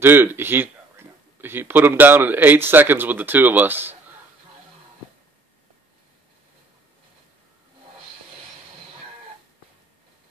Dude, he he put him down in eight seconds with the two of us.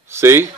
See?